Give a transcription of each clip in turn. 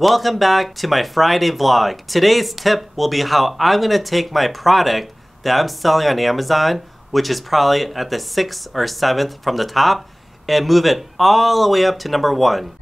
Welcome back to my Friday vlog. Today's tip will be how I'm gonna take my product that I'm selling on Amazon, which is probably at the sixth or seventh from the top, and move it all the way up to number one.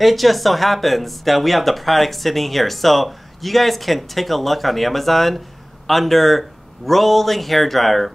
It just so happens that we have the product sitting here. So you guys can take a look on Amazon under rolling hair dryer.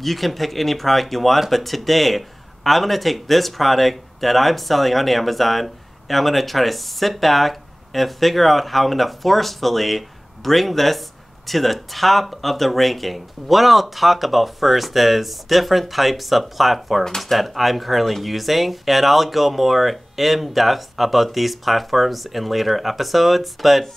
You can pick any product you want, but today I'm gonna take this product that I'm selling on Amazon and I'm gonna try to sit back and figure out how I'm gonna forcefully bring this to the top of the ranking. What I'll talk about first is different types of platforms that I'm currently using and I'll go more in depth about these platforms in later episodes. But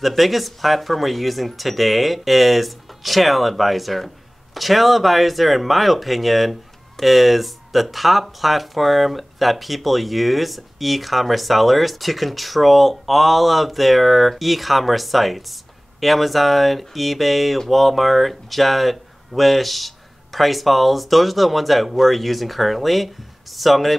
the biggest platform we're using today is Channel Advisor. Channel Advisor, in my opinion, is the top platform that people use, e-commerce sellers, to control all of their e-commerce sites. Amazon, eBay, Walmart, Jet, Wish, Price Falls, those are the ones that we're using currently. So I'm going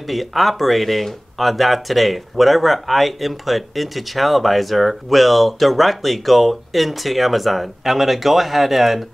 to be operating on that today. Whatever I input into Channel Advisor will directly go into Amazon. I'm going to go ahead and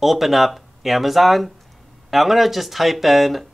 open up Amazon. I'm going to just type in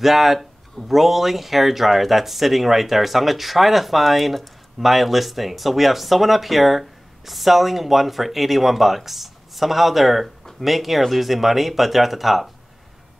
that rolling hair dryer that's sitting right there. So I'm to try to find my listing. So we have someone up here selling one for 81 bucks. Somehow they're making or losing money, but they're at the top.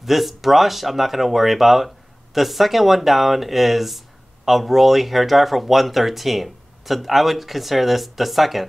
This brush, I'm not to worry about. The second one down is a rolling hair dryer for 113. So I would consider this the second.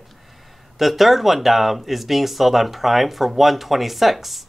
The third one down is being sold on Prime for 126.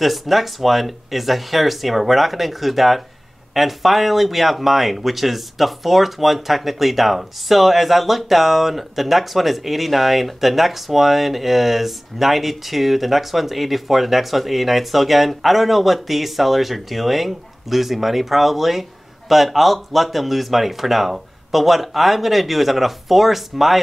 This next one is a hair steamer. We're not going to include that and finally, we have mine, which is the fourth one technically down. So as I look down, the next one is 89, the next one is 92, the next one's 84, the next one's 89. So again, I don't know what these sellers are doing, losing money probably, but I'll let them lose money for now. But what I'm gonna do is I'm gonna force my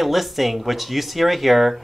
listing, which you see right here,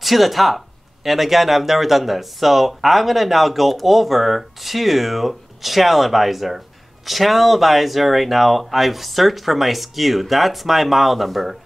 to the top. And again, I've never done this. So I'm gonna now go over to Channel Advisor. Channel Advisor right now, I've searched for my SKU. That's my model number.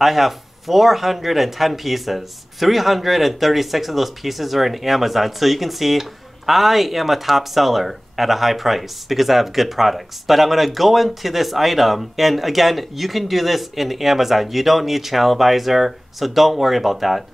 I have 410 pieces. 336 of those pieces are in Amazon. So you can see I am a top seller at a high price because I have good products. But I'm gonna go into this item and again, you can do this in Amazon. You don't need Channel Advisor, so don't worry about that.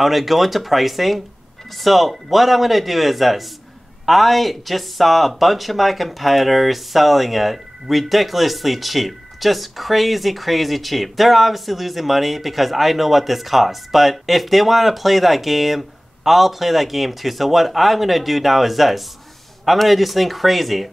I'm gonna go into pricing. So what I'm gonna do is this. I just saw a bunch of my competitors selling it ridiculously cheap. Just crazy, crazy cheap. They're obviously losing money because I know what this costs. But if they want to play that game, I'll play that game too. So what I'm going to do now is this. I'm going to do something crazy.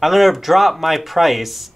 I'm going to drop my price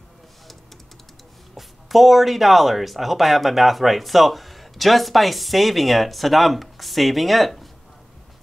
$40. I hope I have my math right. So just by saving it, so now I'm saving it,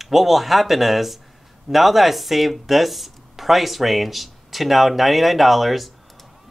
what will happen is now that I saved this price range to now $99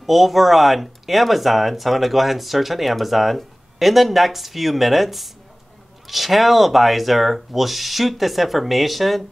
over on Amazon, so I'm to go ahead and search on Amazon. In the next few minutes, Channel Advisor will shoot this information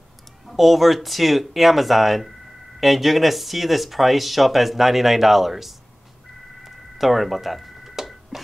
over to Amazon and you're to see this price show up as $99. Don't worry about that.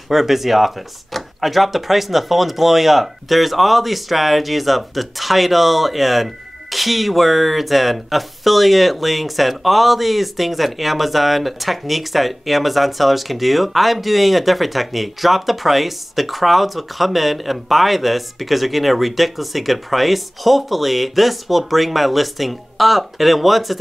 We're a busy office. I dropped the price and the phone's blowing up. There's all these strategies of the title and keywords and affiliate links and all these things that Amazon techniques that Amazon sellers can do. I'm doing a different technique. Drop the price. The crowds will come in and buy this because they're getting a ridiculously good price. Hopefully, this will bring my listing up. And then once it's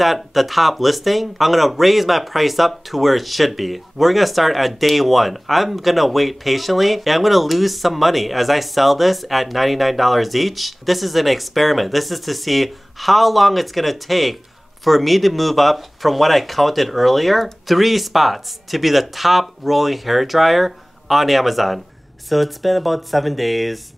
at the top listing, I'm gonna raise my price up to where it should be. We're gonna start at day one. I'm gonna wait patiently and I'm gonna lose some money as I sell this at $99 each. This is an experiment. This is to see how long it's gonna take for me to move up from what I counted earlier, three spots to be the top rolling hair dryer on Amazon. So it's been about seven days.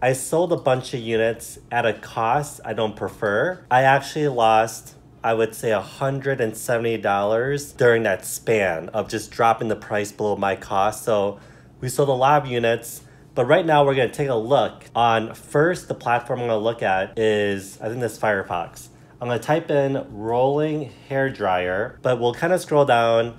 I sold a bunch of units at a cost I don't prefer. I actually lost, I would say, $170 during that span of just dropping the price below my cost. So we sold a lot of units. But right now we're gonna take a look on first the platform I'm gonna look at is I think this Firefox. I'm gonna type in rolling hair dryer, but we'll kind of scroll down.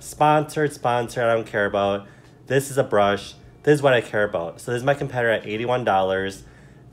Sponsored, sponsored, I don't care about. This is a brush. This is what I care about. So this is my competitor at $81.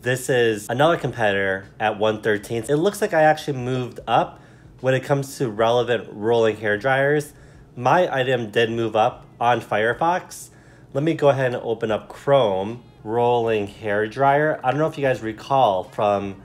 This is another competitor at 113. It looks like I actually moved up when it comes to relevant rolling hair dryers. My item did move up on Firefox. Let me go ahead and open up Chrome rolling hair dryer. I don't know if you guys recall from,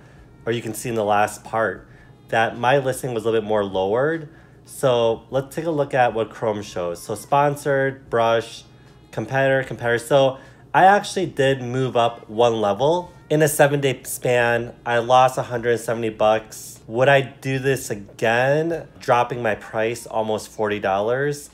or you can see in the last part, that my listing was a little bit more lowered. So let's take a look at what Chrome shows. So sponsored, brush, competitor, competitor. So I actually did move up one level in a seven day span. I lost 170 bucks. Would I do this again, dropping my price almost $40?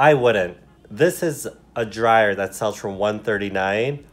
I wouldn't. This is a dryer that sells for 139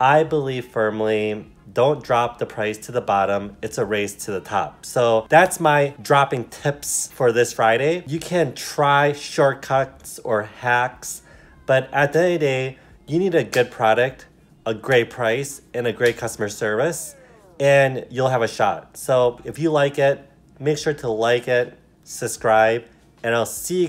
I believe firmly don't drop the price to the bottom. It's a race to the top. So that's my dropping tips for this Friday. You can try shortcuts or hacks, but at the end of the day, you need a good product, a great price, and a great customer service, and you'll have a shot. So if you like it, make sure to like it, subscribe, and I'll see you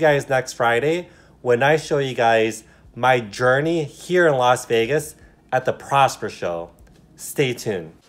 guys next Friday when I show you guys my journey here in Las Vegas at the Prosper Show. Stay tuned.